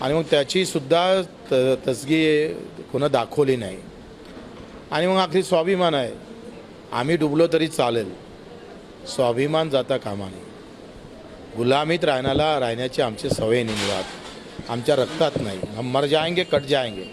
आणि मग त्याचीसुद्धा त तसगी कोणं दाखवली नाही. आणि मग आखरी स्वाभिमान आहे. आम्ही डुबलो तरी चालेल. स्वाभिमान जाता कामा नये. गुलामीत राहण्याला राहण्याची आमची सवय नाही आमच्या रक्तात नाही. हम मर जाएंगे कट जाएंगे.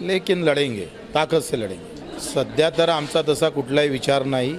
लेकिन लढेंगे ताकद से लढेंगे सध्या तर आमचा तसा कुठलाही विचार नाही.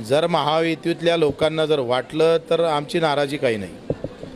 जर महायुतीतल्या लोकांना जर वाटलं तर आमची नाराजी काही नाही.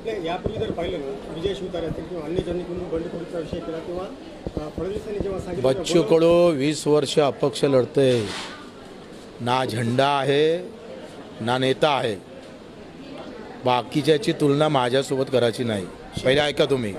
नाही यापूर्वी जर पाहिलं ना विजय शिवतारे असतील किंवा अन्य ज्यांनी कोणी बंडखोरीचा विषय केला किंवा फडणवीसांनी जेव्हा सांगितलं बच्चू कडू वीस वर्ष अपक्ष लढते ना झेंडा आहे ना नेता आहे. बाकीच्याची तुलना माझ्यासोबत करायची नाही. पहिले ऐका तुम्ही.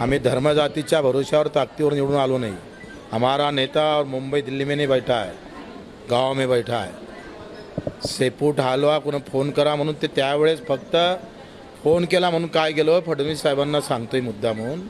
आम्ही धर्मजातीच्या भरोश्यावर ताकदीवर निवडून आलो नाही. हमारा नेता और मुंबई दिल्ली में नहीं बैठा है. गाव में बैठा है. सेपूट हालवा कुणा फोन करा म्हणून ते त्यावेळेस फक्त फोन केला म्हणून काय गेलो फडणवीस साहेबांना सांगतोय मुद्दा म्हणून.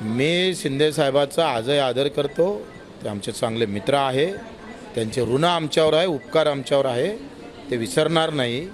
मी शिंदे साहेबाचा आजही आदर करतो. ते आमचे चांगले मित्र आहे. त्यांचे ऋण आमच्यावर आहे उपकार आमच्यावर आहे. ते विसरणार नाही.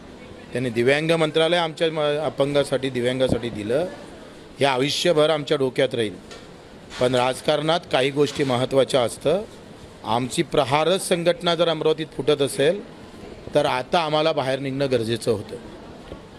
त्यांनी दिव्यांग मंत्रालय आमच्या म- अपंगासाठी दिव्यांगासाठी दिलं. हे आयुष्यभर आमच्या डोक्यात राहील. पण राजकारणात काही गोष्टी महत्त्वाच्या असतं. आमची प्रहारच संघटना जर अमरावतीत फुटत असेल तर आता आम्हाला बाहेर निघणं गरजेचं होतं.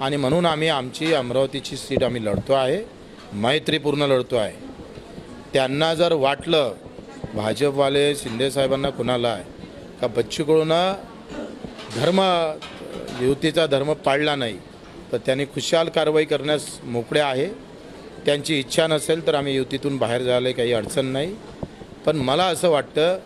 आणि म्हणून आम्ही आमची अमरावतीची सीट आम्ही लढतो आहे मैत्रीपूर्ण लढतो आहे. त्यांना जर वाटलं भाजपवाले शिंदेसाहेबांना कुणाला आहे का बच्चूकडूनं धर्म युतीचा धर्म पाळला नाही तर त्यांनी खुशाल कारवाई करण्यास मोकळे आहे. त्यांची इच्छा नसेल तर आम्ही युतीतून बाहेर जायला काही अडचण नाही. पण मला असं वाटतं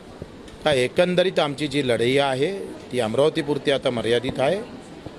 का एकंदरीत आमची जी लढाई आहे ती अमरावतीपुरती आता मर्यादित आहे.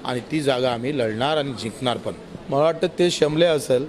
आणि ती जागा आम्ही लढणार आणि जिंकणार पण. मला वाटतं ते शमले असेल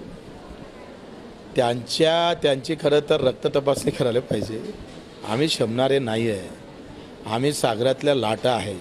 त्यांच्या त्यांची खरं तर रक्त तपासणी करायला पाहिजे. आम्ही शमणारे नाही आहे आम्ही सागरातल्या लाटा आहे.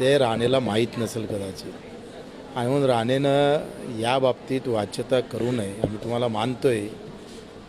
ते राणेला माहीत नसेल कदाचित. आणि म्हणून राणेनं या बाबतीत वाच्यता करू नये. आम्ही तुम्हाला मानतो आहे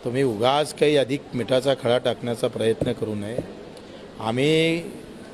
तुम्ही उगाच काही अधिक मिठाचा खडा टाकण्याचा प्रयत्न करू नये. आम्ही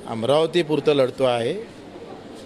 अमरावतीपुरतं लढतो आहे.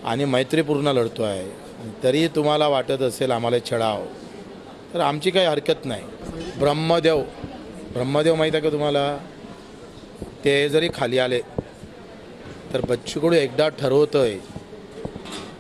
आणि मैत्रीपूर्ण लढतो आहे. तरी तुम्हाला वाटत असेल आम्हाला छळाव. तर आमची काही हरकत नाही. ब्रह्मदेव ब्रह्मदेव माहीत आहे का तुम्हाला? ते जरी खाली आले तर बच्चूकडू एकदा ठरवतोय.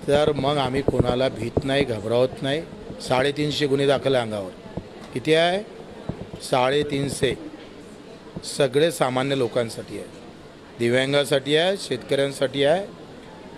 तर मग आम्ही कोणाला भीत नाही घबरावत नाही. साडेतीनशे गुन्हे दाखल आहे अंगावर. किती आहे? साडेतीनशे. सगळे सामान्य लोकांसाठी आहे. दिव्यांगासाठी आहे शेतकऱ्यांसाठी आहे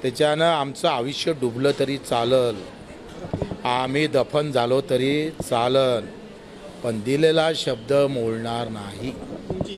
त्याच्यानं आमचं आयुष्य डुबलं तरी चालल. आम्ही दफन झालो तरी चालन. पण दिलेला शब्द मोडणार नाही.